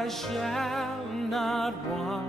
I shall not want.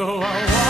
Though I walk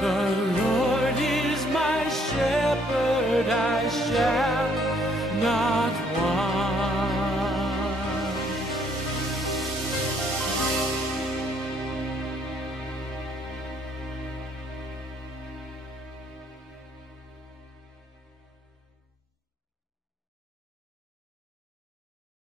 The Lord is my shepherd, I shall not.